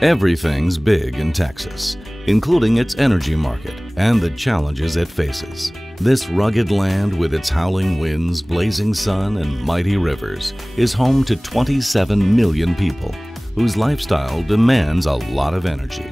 Everything's big in Texas, including its energy market and the challenges it faces. This rugged land with its howling winds, blazing sun, and mighty rivers is home to 27 million people whose lifestyle demands a lot of energy.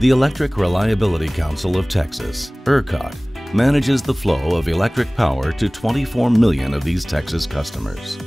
The Electric Reliability Council of Texas, ERCOT, manages the flow of electric power to 24 million of these Texas customers.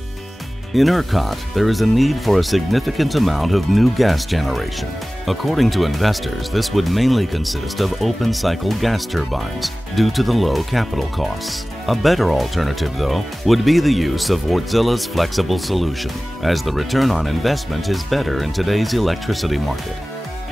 In ERCOT, there is a need for a significant amount of new gas generation. According to investors, this would mainly consist of open cycle gas turbines due to the low capital costs. A better alternative, though, would be the use of Wärtsilä's flexible solution, as the return on investment is better in today's electricity market.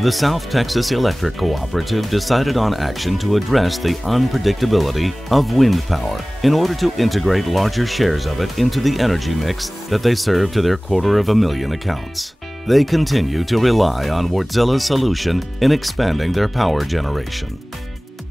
The South Texas Electric Cooperative decided on action to address the unpredictability of wind power in order to integrate larger shares of it into the energy mix that they serve to their quarter of a million accounts. They continue to rely on Wärtsilä's solution in expanding their power generation.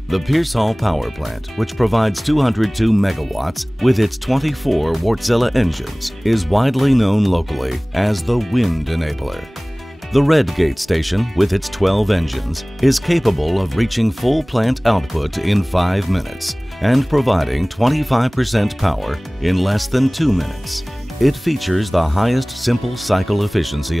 The Pearsall Power Plant, which provides 202 megawatts with its 24 Wärtsilä engines, is widely known locally as the Wind Enabler. The Redgate station, with its 12 engines, is capable of reaching full plant output in 5 minutes and providing 25% power in less than 2 minutes. It features the highest simple cycle efficiency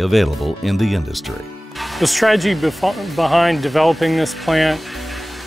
available in the industry. The strategy behind developing this plant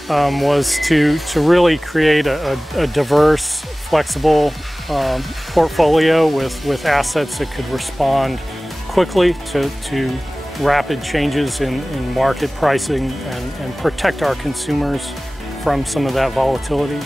um, was to, to really create a, a, diverse, flexible um, portfolio with, with assets that could respond quickly to, to rapid changes in, in market pricing and, and, protect our consumers from some of that volatility.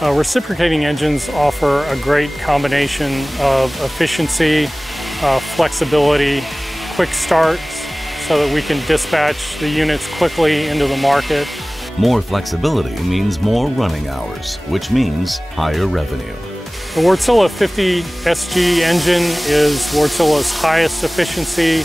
Uh, reciprocating engines offer a great combination of efficiency, uh, flexibility, quick starts so that we can dispatch the units quickly into the market. More flexibility means more running hours, which means higher revenue. The Wärtsilä 50 SG engine is Wärtsilä's highest efficiency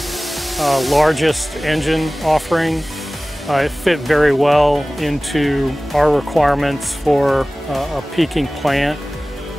uh, largest engine offering. Uh, it fit very well into our requirements for uh, a peaking plant.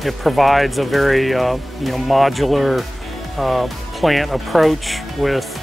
It provides a very uh, you know, modular uh, plant approach with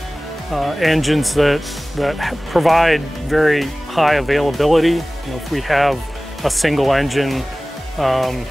uh, engines that, that provide very high availability. You know, if we have a single engine um,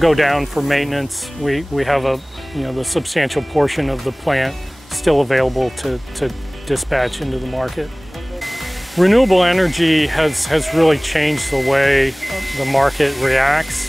go down for maintenance, we, we have a, you know, the substantial portion of the plant still available to, to dispatch into the market. Renewable energy has, has really changed the way the market reacts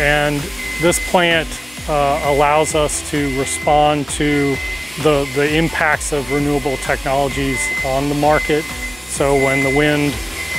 and this plant uh, allows us to respond to the, the impacts of renewable technologies on the market. So when the wind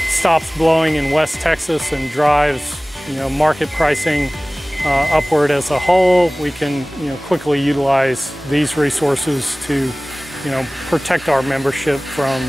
stops blowing in West Texas and drives you know, market pricing uh, upward as a whole. We can you know, quickly utilize these resources to you know, protect our membership from,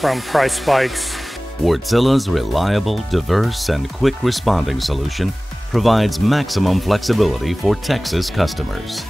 from price spikes. Wärtsilä's reliable, diverse, and quick responding solution provides maximum flexibility for Texas customers.